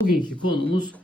Bugünkü konumuz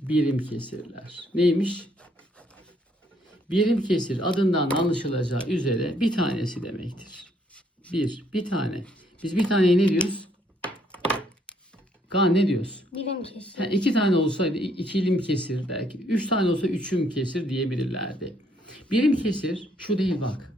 birim kesirler. Neymiş? Birim kesir adından anlaşılacağı üzere bir tanesi demektir. Bir, bir tane. Biz bir taneye ne diyoruz? Kaan ne diyoruz? Birim kesir. Ha, iki tane olsaydı ikilim kesir belki. Üç tane olsa üçüm kesir diyebilirlerdi. Birim kesir şu değil bak.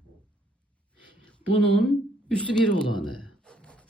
Bunun üstü bir olanı.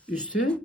Üstü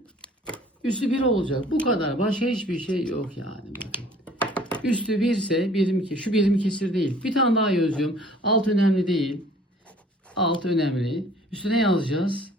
üstü bir olacak. Bu kadar. Başka hiçbir şey yok yani bakın. Üstü birse birim ki şu birim kesir değil. Bir tane daha yazıyorum. Alt önemli değil. Alt önemli. Üstüne yazacağız.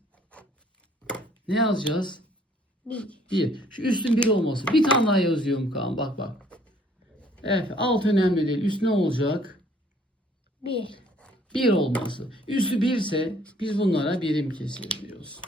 Ne yazacağız? Bir. Bir. Şu üstün bir olması. Bir tane daha yazıyorum Kaan. Bak bak. Evet. Alt önemli değil. Üst ne olacak? Bir. Bir olması. Üstü birse biz bunlara birim kesir diyoruz.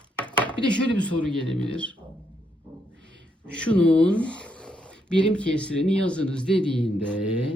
Bir de şöyle bir soru gelebilir. Şunun birim kesirini yazınız dediğinde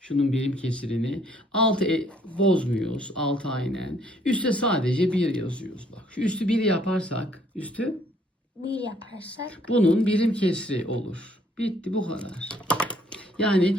şunun birim kesirini altı e, bozmuyoruz. Altı aynen. Üste sadece bir yazıyoruz. Bak şu üstü bir yaparsak üstü Bir yaparsak bunun birim kesri olur. Bitti bu kadar. Yani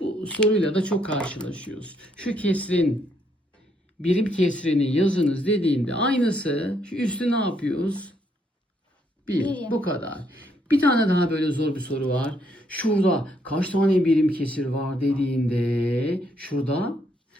bu soruyla da çok karşılaşıyoruz. Şu kesrin birim kesrini yazınız dediğinde aynısı şu üstü ne yapıyoruz? Bir. Bir yap- Bu kadar. Bir tane daha böyle zor bir soru var. Şurada kaç tane birim kesir var dediğinde şurada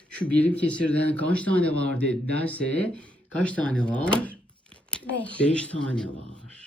şu birim kesirden kaç tane var de- derse kaç tane var? beş. 5 tane var.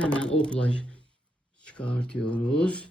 Hemen okla çıkartıyoruz.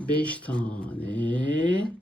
5 tane.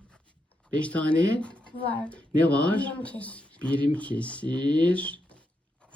5 tane Var. ne var? Birim kesir. Birim kesir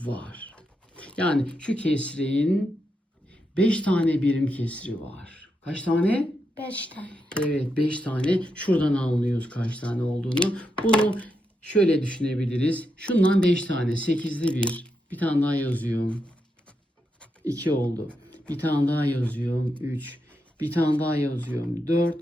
var. Yani şu kesrin 5 tane birim kesri var. Kaç tane? Beş tane. Evet 5 tane. Şuradan anlıyoruz kaç tane olduğunu. Bunu şöyle düşünebiliriz. Şundan 5 tane. 8'de 1. Bir tane daha yazıyorum. 2 oldu. Bir tane daha yazıyorum. 3. Bir tane daha yazıyorum. 4.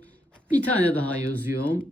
Bir tane daha yazıyorum.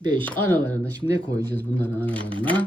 5. Aralarına şimdi ne koyacağız bunların aralarına?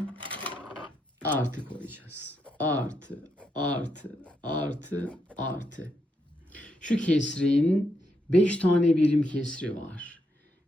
Artı koyacağız. Artı, artı, artı, artı. Şu kesrin 5 tane birim kesri var.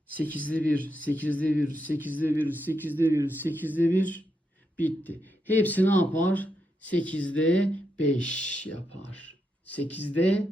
8'de 1, 8'de 1, 8'de 1, 8'de 1, 8'de 1 bitti. Hepsi ne yapar? 8'de 5 yapar. 8'de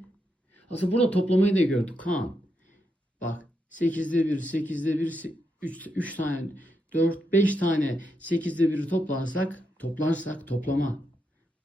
aslında burada toplamayı da gördük Kaan. Bak 8'de 1, 8'de 1, 3, 3 tane, 4, 5 tane 8'de 1'i toplarsak, toplarsak toplama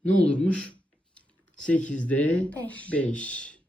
ne olurmuş? 8'de Beş. 5.